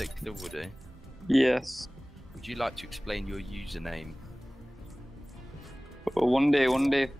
take the woody? Eh? Yes. Would you like to explain your username? One day, one day.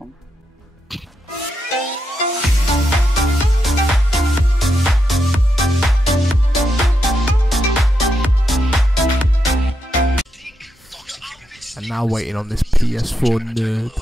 And now waiting on this PS4 nerd.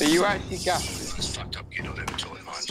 Are you actually gassed?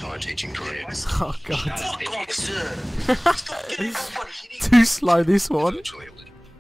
Taught in entire teaching career. Oh god. Too slow this one.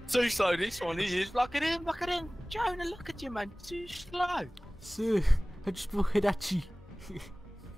Too slow this one he is. Look at him, look at him. Jonah, look at you, man. Too slow. Sir, I just look at that you.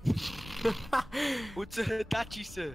What's a Hitachi, sir?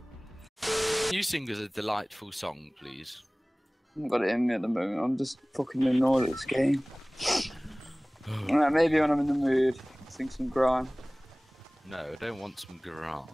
Can you sing us a delightful song, please? I haven't got it in me at the moment. I'm just fucking annoyed at this game. Alright, maybe when I'm in the mood, sing some grime. No, I don't want some grime.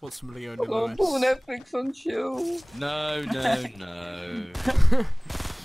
What's some Leon Oh, pull Netflix on chill. No, no, no.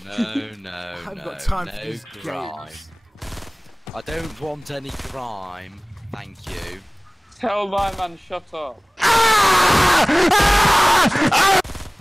no, no, I've no. got time no for these grime. games. I don't want any grime. Thank you. Tell my man, shut up.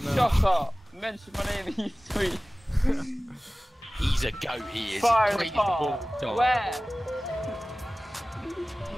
No. Shut up. Mention my name, he's sweet. He's a goat, he is. Fire in the car. bulldog. Where?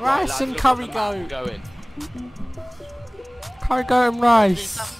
Right, Rice lads, and look curry at the map goat. Going. Curry goat and rice.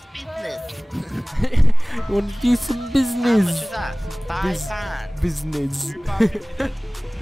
you want to do some business? that? Biz- pounds. Business.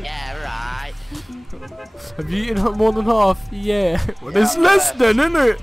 Yeah, right. Have you eaten more than half? Yeah. Well, Yeah, there's I'm less than, then, isn't it?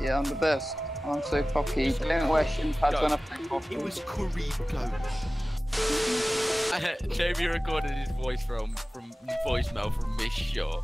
Yeah, I'm the best. I'm so cocky. Don't wear shin pads Go. when I play coffee. It was curry goat. Jamie recorded his voice from from voicemail from Miss Shaw,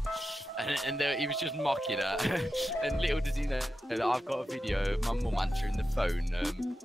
and, and there, he was just mocking her. and little does he know that I've got a video of my mum answering the phone, um,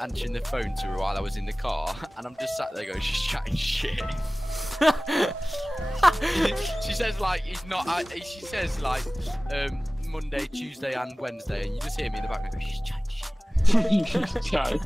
answering the phone to her while I was in the car, and I'm just sat there going, she's chatting shit. she says like he's not. Uh, she says like um, Monday, Tuesday, and Wednesday, and you just hear me in the background go, she's chatting shit.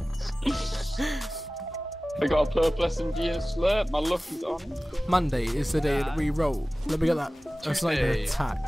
Chat. I got a purple SMG and slurp. My luck is on. Monday is the day that we roll. Let me get that. That's not even an attack.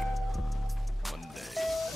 Monday.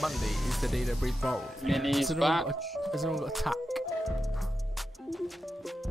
Monday is the day that we roll. Mini's Has anyone back. got, has anyone got attack?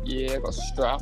Yeah, I got strap.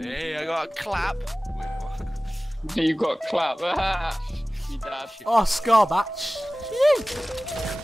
Hey, I got a clap. Wait, what? You got clap. you dad. Oh, Scar batch.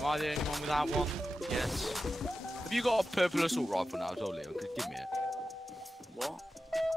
Am I the only one without one? Yes. Have you got a purple assault rifle now as well, Leon? Give me it.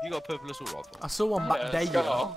What? You got a purple assault rifle? I saw one back Yeah, there. Scar.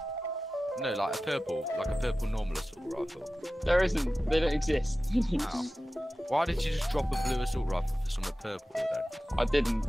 No, like a purple, like a purple normal assault rifle. There isn't. They don't exist. Ow. Why did you just drop a blue assault rifle for something purple then? I didn't.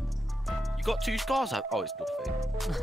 You got two scars out. Oh, it's Duffy.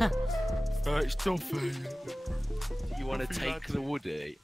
oh, uh, it's Duffy. Do you want to take the woody?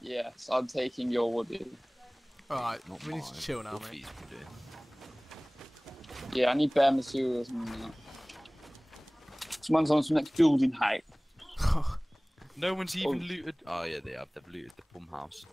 Yes, I'm taking your woody. Alright, Not we need to chill now, mate. Woody. Yeah, I need bare materials and that. Someone's on some next building height. No one's even Oh. looted. Oh yeah, they have. They've looted the pump house.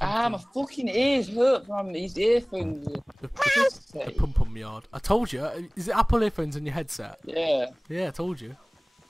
Ah, my fucking ears hurt from these earphones. The, Piss the sake. pum pum yard. I told you. Is it Apple earphones on your headset? Yeah, Yeah, I told you.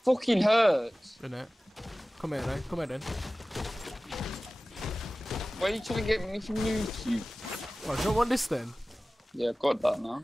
fucking hurts. Isn't it? Come here then. Come here then. Why are you trying to get me from YouTube? Oh, do you not want this then? Yeah, I've got that now.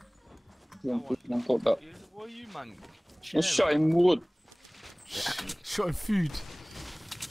Yeah, I've got that. What are you, man? I'm shot in wood. Shot in food.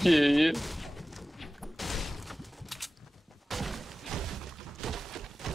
Yeah, yeah.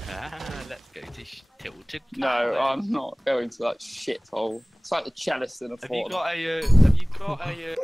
Ah, let's go to tilted. No, Tower. I'm not going to that shithole. It's like the chalice in a Have you got a? Uh, have you got a? Uh,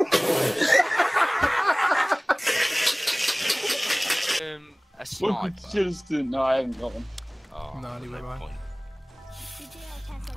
um, a What sniper. the chalice do? No, I haven't got one. Oh, No, neither no have I. point.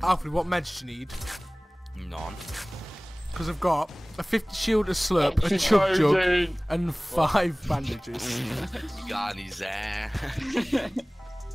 Alfred, what meds do you need? None. Because I've got a 50 shield, a slurp, a chug jug, and five bandages. You got any Zan?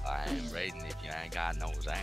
I ain't raiding if you ain't got no Zan.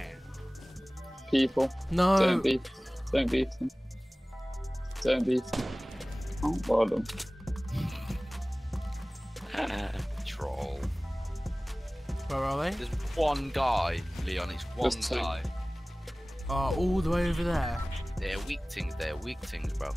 People, No. don't beef. Don't beef them. Don't beef them. Oh, bother them. Troll. Where are they? There's one guy, Leon. It's one Just two. guy. Oh, all the way over there. They're weak things. They're weak things, bro.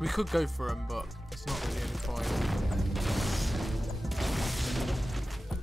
We could go for them, but it's not really any point.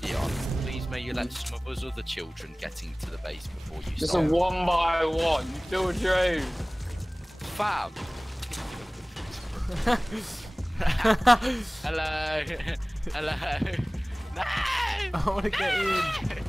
Leon, please may you let some of us other children get into the base before you Just a one by one. you Build your own. Fam. Hello. Hello. No. I want to get in.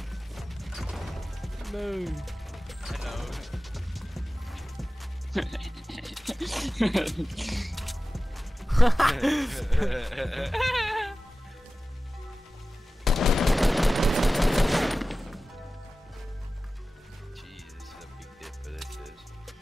No.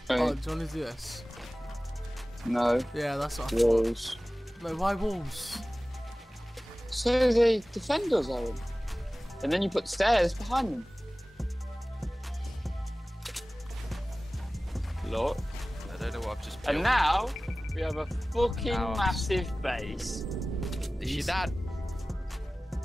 Oh, Wait, do you want to do this? no. Yeah, that's what I thought. Walls. No, why walls? So they defend us, Owen. And then you put stairs behind them. I don't know what I've just. And now we have a fucking Now I'm- massive base. Is your dad?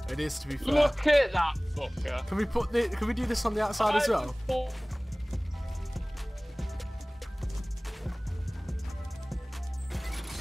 It is to be fair. Look at that fucker. Can we put the? Can we do this on the outside as well?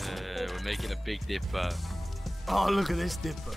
Uh, we're making a big dipper. Oh, look at this dipper.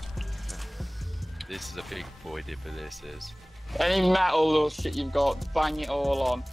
This is a big boy dipper. This is. Any metal or shit you've got, bang it all on.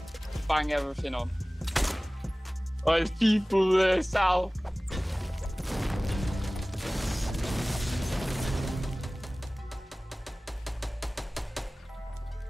Bang everything on. There's people there, Sal.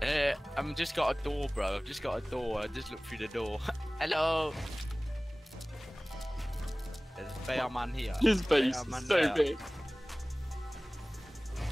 Uh, I've just got a door, bro. I've just got a door. I just looked through the door. Hello. There's a bear man here. His base is so there. big.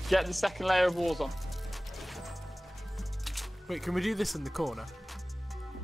Get the second layer of walls on. Wait, can we do this in the corner?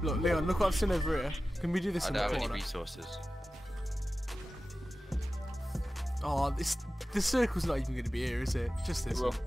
Look, Leon, look what I've seen over here. Can we do this I in don't the have any resources. Oh, this the circle's not even going to be here, is it? Just this It will. one.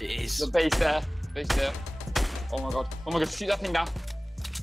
It is. The base there. Base there. Oh my god. Oh my god, shoot that thing down.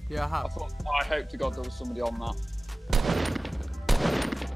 Yeah, I I have. thought oh, I hope to god there was somebody on that.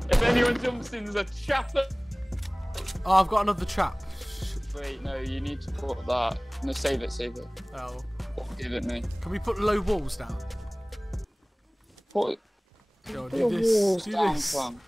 If anyone jumps in, there's a trap. Oh, I've got another trap. Wait, no, you need to put that. No, save it, save it. Oh, Give it me. can we put low walls down? Put, Go, do this. Do this. fam.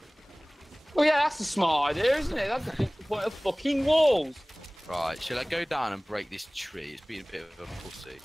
Oh yeah, that's a smart idea, isn't it? That's the point of fucking walls. Right, should I go down and break this tree? It's been a bit of a pussy.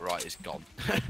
Right, it's gone.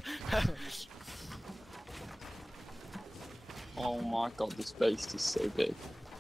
Oh my god, this base is so big.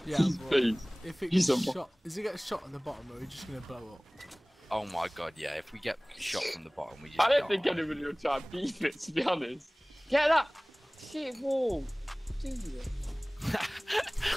Yeah, This but base. if it He's gets a- shot, is it get shot at the bottom, or are we just going to blow up? Oh my god, yeah. If we get shot from the bottom, we just. I don't die. think anybody will try and beat it, to be honest. Get that shit wall. Do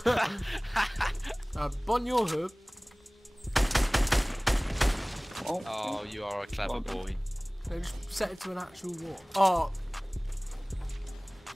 it. Uh, bon your hub. Oh, Oh, you are a clever boy. They just set it to an actual wall. Oh,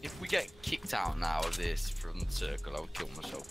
If we get kicked out now of this from the circle, I would kill myself.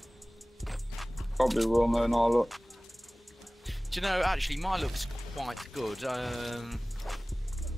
probably will know now, look. Do you know, actually, my looks quite good. Um,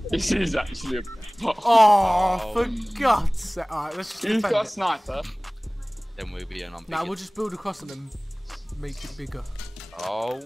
This is actually a. oh, Oh. for God's sake! Alright, let's just Who's defend got a sniper? then we'll be an on. Now we'll just build across and then make it bigger. Oh.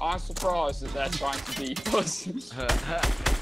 I'm surprised that they're trying to beat us.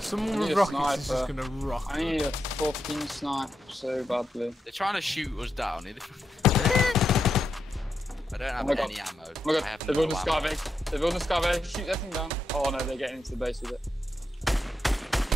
Someone I with need a rockets is just gonna rock. I need a fucking snipe so badly. They're trying to shoot us down. I don't have my God. any ammo. Oh my I god, have they're no building a ammo. sky base. They're building a sky. Shoot that thing down. Oh no, they're getting into the base with it.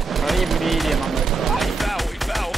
I need medium ammo. Oh, he fell, he fell.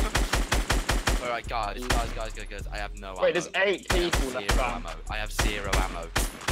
Alright, guys, guys, guys, guys, guys, I have no ammo. Wait, there's eight I have people zero left, ammo. I have zero ammo.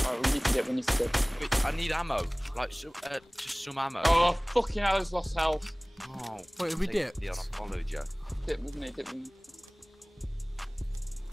Alright, we need to get, we need to get. Wait, I need ammo. Like, so, uh, just some ammo. Oh, fucking hell, he's lost health. Oh, Wait, have we take dipped? the honor, followed you. Dip with me, dip with me.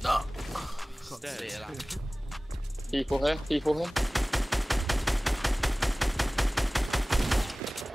No. Stay there. People here, people here.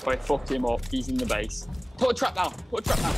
Wait, fuck him up. He's in the base. Put a trap down. Put a trap down.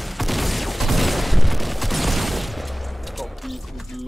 Got.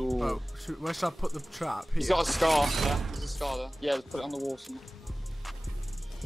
Oh, should, where should I put the trap? Here. He's got a scar. Yeah, there's a scar there. Yeah, let's put it on the wall somewhere.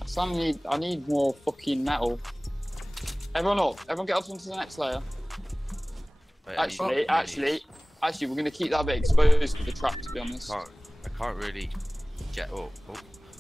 So I need, I need more fucking metal. Everyone up. Everyone get up onto the next layer. Wait, I Actually, actually, actually, we're gonna keep that bit exposed for the trap. To be honest. Can't, I can't really get up. Oh,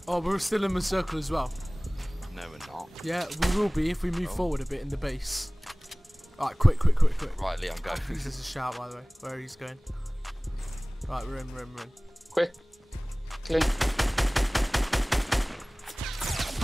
Oh, we're still in the circle as well. no, we're not. Yeah, we will be if we move Oh. forward a bit in the base. Alright, quick, quick, quick, quick. Right, Leon, go. This is a shout, by the way, where he's going. Right, we're in, we're in, we're in. Quick. Clean.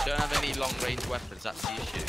Don't have any long range weapons. That's the issue.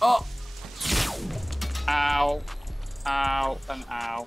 Oh! Ow. Ow and ow.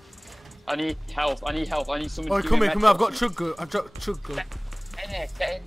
I need health. I need health. I need someone Oh, to come here, come here. I've got kit. chug gun. I've got chug gun. Get in here, get in.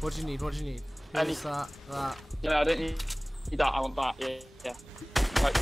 What do you need? What do you need? I Here's need- that, that. Yeah, I don't need, need that. I want that. Yeah, yeah. Right.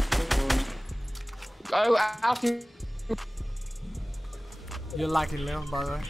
Oh, Alfie. You're lagging, Leon, by the way.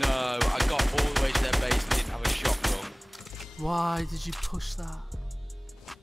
No, I got all the way to their base and didn't have a shotgun Why did you push that?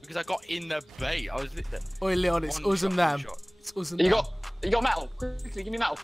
Because I got in the bait. I was lit- Oi, Leon, it's one us and them. shot. It's us and You them. got, you got metal. Quickly, give me metal.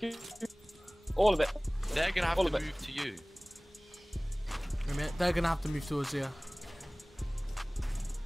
All of it. They're gonna have All to of it. move to you. Wait a minute, They're gonna have to move towards here.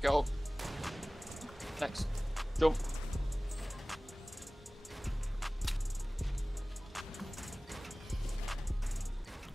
Go. Next. Jump.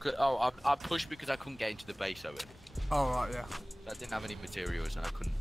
C- Oh, I, I pushed because I couldn't get into the base of it. Oh, right, yeah. I didn't have any materials and I couldn't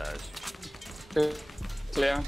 get up stairs. Clear.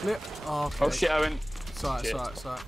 Flip. Oh, oh, okay. Oh shit, Owen. Sorry, shit. sorry, sorry.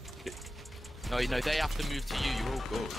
No, you know they have to move to you. You're all good.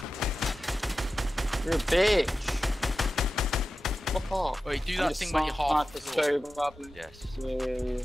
You're a bitch. Fuck off. Wait, do I that thing a where you half sniper floor. so. Yes. Yeah, yeah, yeah.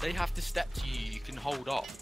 They have to step to you. You can hold off.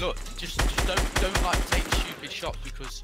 Look, just just don't don't like take stupid shots because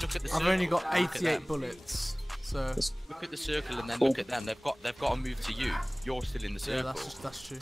look at the. I've only got Look at 88 them. bullets. So, Look at the circle and then Cool. look at them. They've got they've got to move to you. You're still in the yeah, circle. that's just, that's true.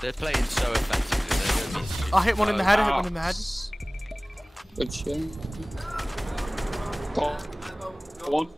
They're playing so effectively. They're gonna be I hit one in the so- head, I hit one in the head. Good shit. Go on. Go on.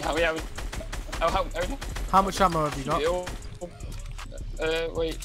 Help me, Owen. Oh, help, How much ammo have you got? Uh, wait.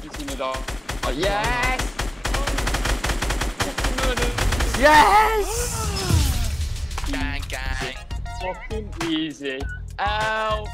He's gonna die. Oh, yes! Fucking murder. Yes! Gang gang. Fucking easy. Ow!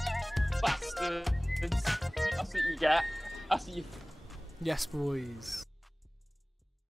Bastards. That's what you get. That's what you Yes, boys.